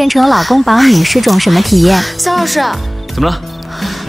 变成老公绑你是种什么体验？肖老师，怎么了？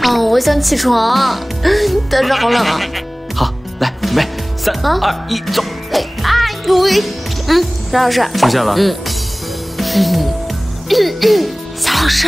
嗯，我想起床，但是好冷啊。好，来准备，三二一，走。哎，啊呦喂，嗯，肖老师出现了。嗯嗯嗯，肖老师，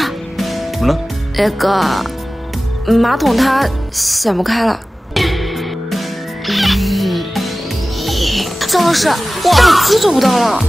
怎么了？那个马桶它掀不开了。嗯，肖老师，我耳机找不到了。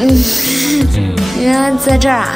嗯，原来在这儿啊，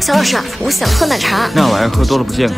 肖老师，我想喝奶茶。那玩意儿喝多了不健康。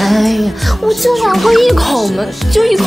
哎呀，我就想喝一口嘛，就一口。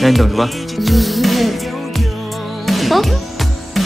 那你等着吧。啊，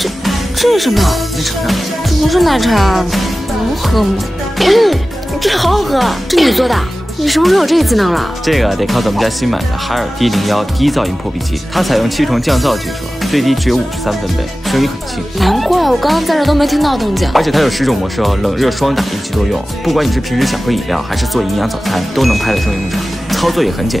这这是什么？你尝尝。这不是奶茶，能喝吗？嗯，这好好喝，这你做的？你什么时候有这个技能了？这个得靠咱们家新买的海尔 D 零幺低噪音破壁机，它采用七重降噪技术，最低只有五十三分贝，声音很轻。难怪我刚刚在这都没听到动静。而且它有十种模式哦，冷热双打一机多用，不管你是平时想喝饮料，还是做营养早餐，都能派得上用场。操作也很简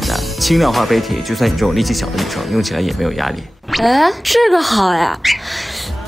单，轻量化杯体，就算你这种力气小的女生，用起来也没有压力。哎，这个好呀，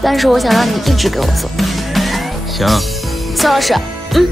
但是我想让你一直给我做。行。肖老师，嗯，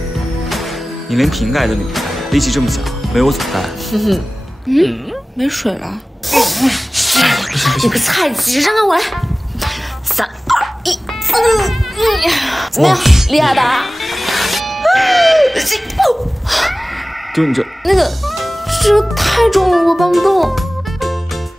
你连瓶盖都拧不开，力气这么小。没我怎么办？哼哼，嗯，没水了。你个菜鸡，让开我来！三二一，怎么样，厉害吧？就你这，那个，这太重了，我搬不动。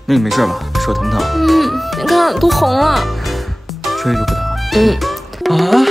那你没事吧？手疼不疼？嗯，你看都红了。吹就不疼。嗯。啊。